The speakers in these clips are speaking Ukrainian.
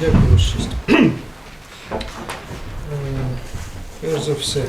Дякую, шість. Е, Перш за все,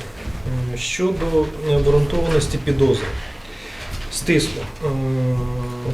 щодо необґрунтованості підозри. Стисло. Е,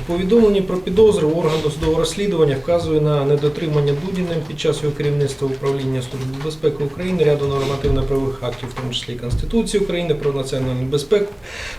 повідомленні про підозру орган досудового розслідування вказує на недотримання Дудіним під час його керівництва управління Служби безпеки України ряду нормативно-правових актів, в тому числі Конституції України, про національну безпеку,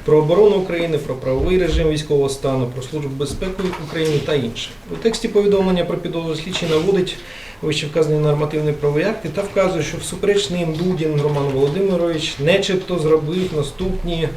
про оборону України, про правовий режим військового стану, про службу безпеки України та інше. У тексті повідомлення про підозру слідчий наводить вище вказані нормативні правові акти та вказує, що всупереч ним Дудін Роман Володимирович нечебто зробив наступні е,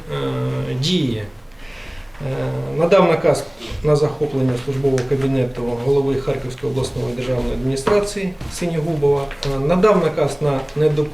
дії. Е, Надав наказ на захоплення службового кабінету голови Харківської обласної державної адміністрації Синігубова. Е, Надав наказ на недоп-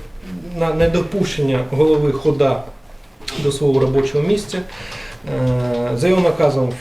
на недопущення голови хода до свого робочого місця. Е, За його наказом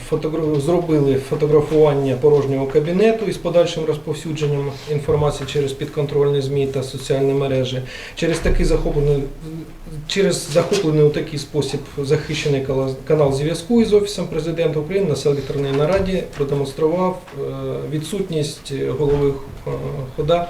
зробили фотографування порожнього кабінету із подальшим розповсюдженням інформації через підконтрольні ЗМІ та соціальні мережі. Через такий захоплений через захоплений у такий спосіб захищений канал зв'язку із офісом президента України на селекторній нараді продемонстрував е, відсутність голови е, хода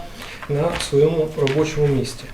на своєму робочому місці.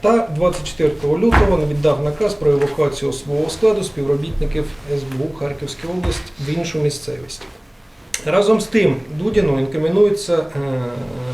Та 24 лютого віддав наказ про евакуацію особового складу співробітників СБУ Харківської області в іншу місцевість. Разом з тим, Дудіну інкримінується е,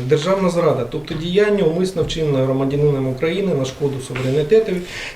державна зрада, тобто діяння умисно вчинене громадянином України на шкоду суверенітету,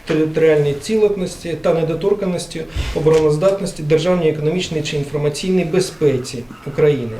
територіальній цілісності та недоторканості, обороноздатності, державній економічній чи інформаційній безпеці України.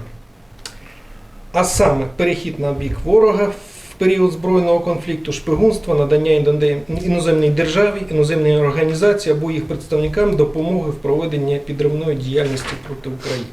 А саме перехід на бік ворога період збройного конфлікту, шпигунства, надання іноземній- державі, іноземній організації або їх представникам допомоги в проведенні підривної діяльності проти України.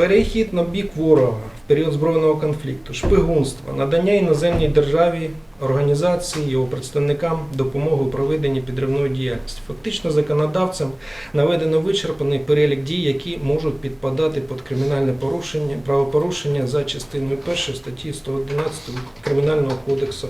Перехід на бік ворога в період збройного конфлікту, шпигунства, надання іноземній державі, організації, його представникам допомоги у проведенні підривної діяльності. Фактично законодавцем наведено вичерпаний перелік дій, які можуть підпадати під кримінальне порушення, правопорушення за частиною 1 статті 111 Кримінального кодексу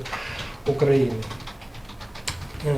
України. Е,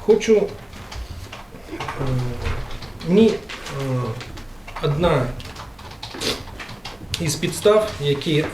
Хочу е, ні е, одна із підстав, які е,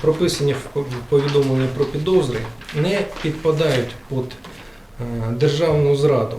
прописані в повідомленні про підозри, не підпадають під е, державну зраду,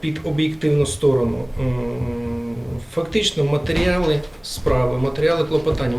під, об'єктивну сторону. Фактично матеріали справи, матеріали клопотання,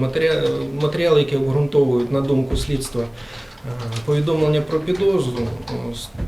матеріали, які обґрунтовують на думку слідства е, повідомлення про підозру, е,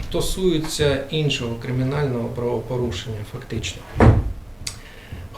стосуються іншого кримінального правопорушення, фактично.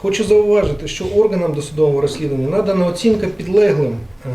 Хочу зауважити, що органам досудового розслідування надана оцінка підлеглим е,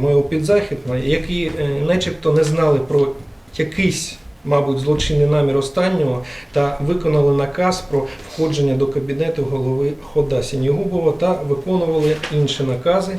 моєго підзахисного, які е, начебто не знали про якийсь, мабуть, злочинний намір останнього та виконали наказ про входження до кабінету голови Хода Сінігубова та виконували інші накази.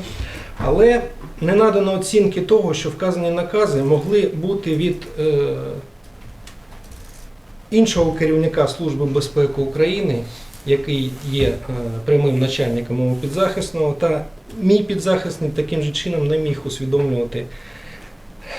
Але не надано оцінки того, що вказані накази могли бути від е, іншого керівника Служби безпеки України, який є е, прямим начальником мого підзахисного, та мій підзахисний таким же чином не міг усвідомлювати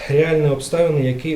реальні обставини, які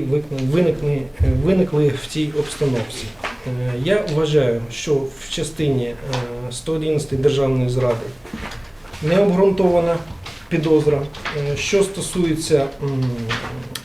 виникли, е, виникли в цій обстановці. Е, Я вважаю, що в частині е, 111 державної зради не обґрунтована підозра. Е, Що стосується,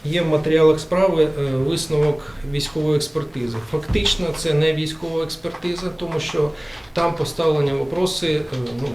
є в матеріалах справи е, висновок військової експертизи. Фактично, це не військова експертиза, тому що там поставлені вопроси, е, ну,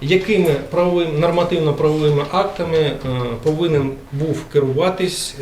якими правовим, нормативно-правовими актами повинен був керуватись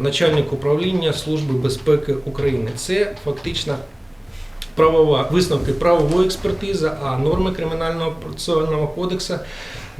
начальник управління Служби безпеки України. Це фактично правова висновки правової експертизи, а норми кримінального процесуального кодексу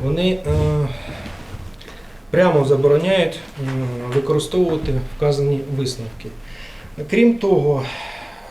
вони е, прямо забороняють е, використовувати вказані висновки. Крім того,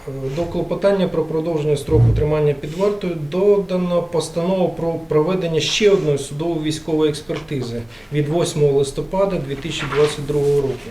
е, до клопотання про продовження строку тримання під вартою додано постанову про проведення ще одної судової військової експертизи від 8 листопада 2022 року.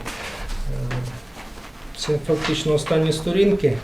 Це фактично останні сторінки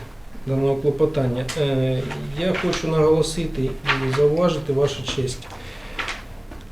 даного клопотання. Е, Я хочу наголосити і зауважити вашу честь.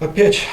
Опять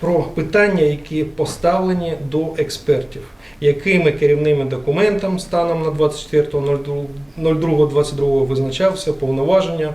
про питання, які поставлені до експертів. Якими керівними документами станом на 24.02.22 визначався повноваження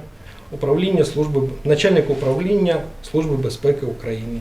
управління служби начальник управління Служби безпеки України.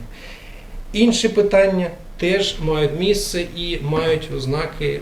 Інші питання теж мають місце і мають ознаки е,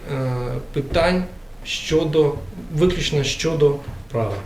питань щодо виключно щодо права.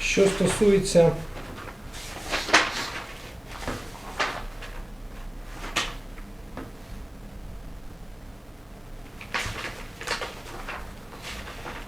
Що стосується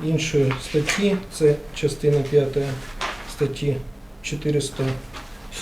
іншої статті, це частина 5 статті 407.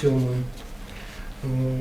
М,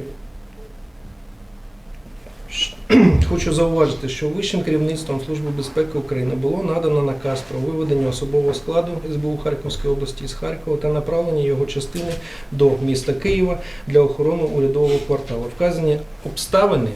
Хочу зауважити, що вищим керівництвом Служби безпеки України було надано наказ про виведення особового складу СБУ Харківської області з Харкова та направлення його частини до міста Києва для охорони урядового кварталу. Вказані обставини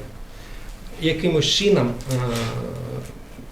якимось чином е,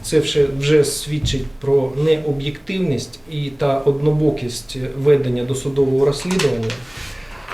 це вже, вже свідчить про необ'єктивність і та однобокість ведення досудового розслідування.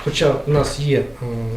Хоча в нас є е,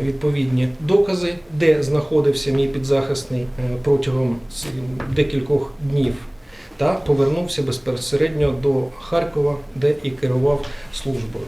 відповідні докази, де знаходився мій підзахисний е, протягом декількох днів, та повернувся безпосередньо до Харкова, де і керував службою.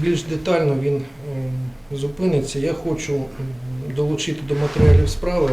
Більш детально він е, зупиниться. Я хочу долучити до матеріалів справи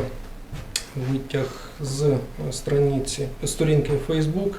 витяг з е, страниці, сторінки Facebook,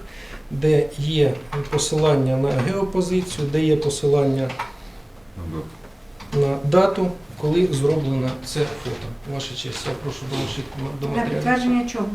де є посилання на геопозицію, де є посилання на дату, коли зроблено це фото. Ваша честь, я прошу долучити до Для матеріалів. підтвердження чого?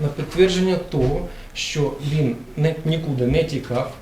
На підтвердження того, що він не, нікуди не тікав,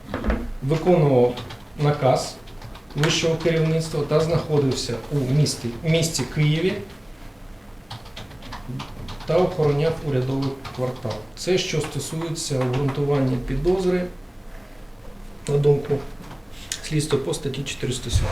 виконував наказ вищого керівництва та знаходився у місті, місті Києві та охороняв урядовий квартал. Це що стосується обґрунтування підозри, на думку слідства по статті 407.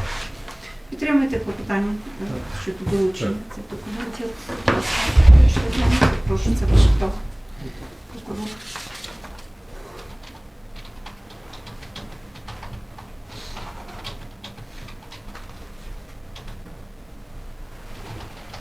Підтримуєте клопотання щодо долучення цих документів. Прошу, це ваш хто? Прокурор.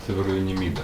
Це в районі Міда.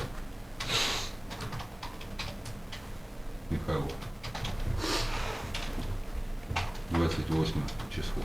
Число.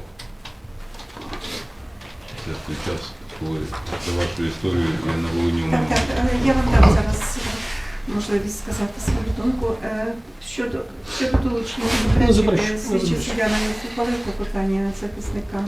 Це той час, коли за вашу історію я на Волині Так, так, е, я вам дам зараз е, можливість сказати свою думку. Е, Щодо, щодо долучення не слідчі навіть ухвалив клопотання захисника.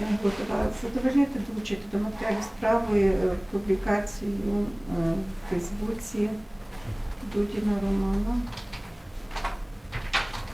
Я готова задовольнити, долучити до матеріалів справи публікацію в Фейсбуці Дудіна Романа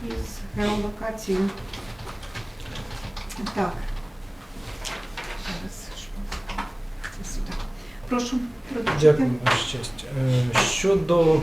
із геолокацією. Так. Прошу продовжити. Дякую, Ваша честь. Е, Щодо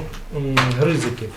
ризиків,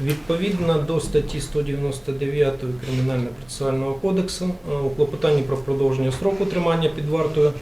відповідно до статті 199 Кримінально-процесуального кодексу е, у клопотанні про продовження строку тримання під вартою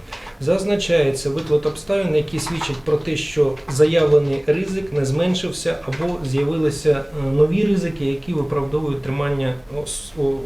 зазначається виклад обставин, які свідчать про те, що заявлений ризик не зменшився або з'явилися е, нові ризики, які виправдовують тримання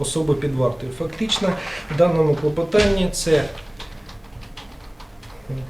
особи під вартою. Фактично, в даному клопотанні це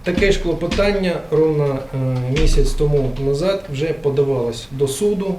Таке ж клопотання ровно е, місяць тому назад вже подавалось до суду,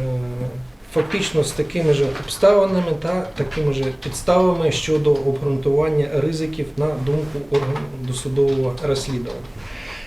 е, фактично з такими ж обставинами та такими ж підставами щодо обґрунтування ризиків на думку органу досудового розслідування,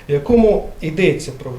в якому йдеться про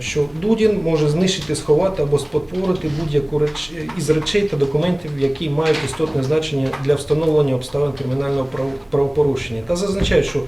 що Дудін може знищити, сховати або спотворити будь-яку реч із речей та документів, які мають істотне значення для встановлення обставин кримінального прав- правопорушення, та зазначає, що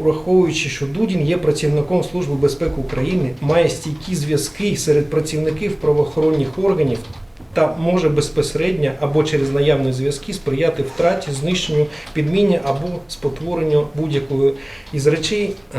Ураховуючи, що Дудін є працівником Служби безпеки України, має стійкі зв'язки серед працівників правоохоронних органів та може безпосередньо або через наявні зв'язки сприяти втраті, знищенню, підміні або спотворенню будь-якої із речей е,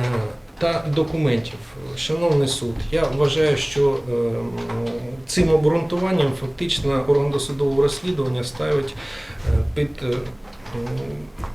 та документів. Шановний суд, я вважаю, що е, цим обґрунтуванням фактично орган досудового розслідування ставить е, під е,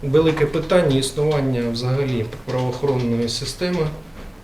велике питання існування взагалі правоохоронної системи,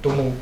тому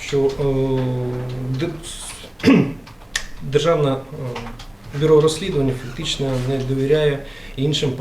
що Державне бюро розслідування фактично не довіряє іншим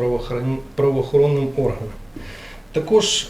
правоохоронним органам. Також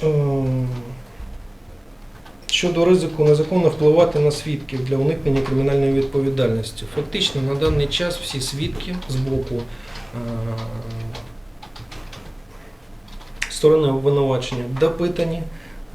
щодо ризику незаконно впливати на свідків для уникнення кримінальної відповідальності. Фактично на даний час всі свідки з боку е, сторони обвинувачення допитані.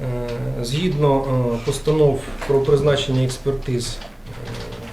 Е, Згідно е, постанов про призначення експертиз,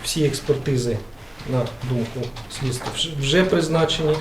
всі експертизи, на думку слідства, вже- призначені.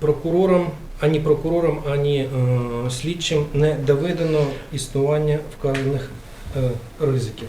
Прокурорам, ані прокурорам, ані е, слідчим не доведено існування вказаних е, ризиків.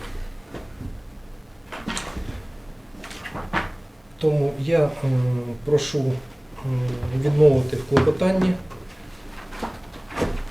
Тому я е, прошу відмовити в клопотанні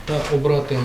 та обрати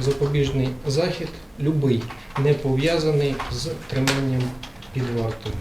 запобіжний захід, любий, не пов'язаний з триманням під вартою.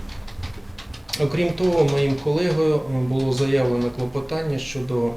Окрім того, моїм колегою е, було заявлено клопотання щодо е,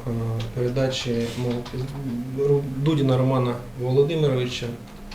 передачі Дудіна Романа Володимировича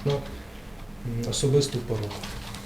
на особисту поруку.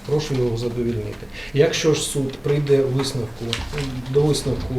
Прошу його задовільнити. Якщо ж суд прийде висновку, до висновку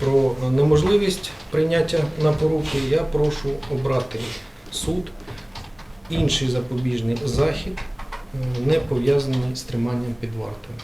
про неможливість прийняття на поруки, я прошу обрати суд інший запобіжний захід, е, не пов'язаний з триманням під вартою.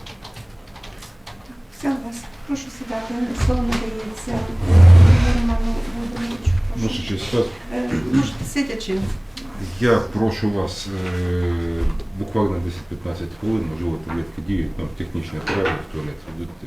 Все вас. Прошу сідати. Слово надається Роману Володимировичу. Честь, так, Е, Можете сидячи. я прошу вас е, буквально 10-15 хвилин, можливо, таблетки діють, ну, технічна перерва, в туалет ведуть. е,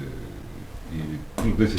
І ну, 10-15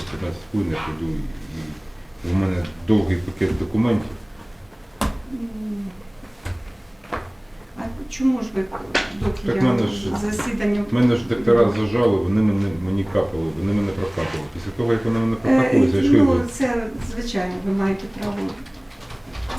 хвилин я піду, і, і в мене довгий пакет документів. М, чому ж ви, доки Так я мене ж- засідання? Мене ж доктора зажали, вони мене, мені капали, вони мене прокапали. Після того, як вони мене Е, прокапали, зайшли Ну, це звичайно, ви маєте право.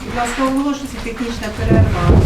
Будь ласка, оголошується технічна перерва.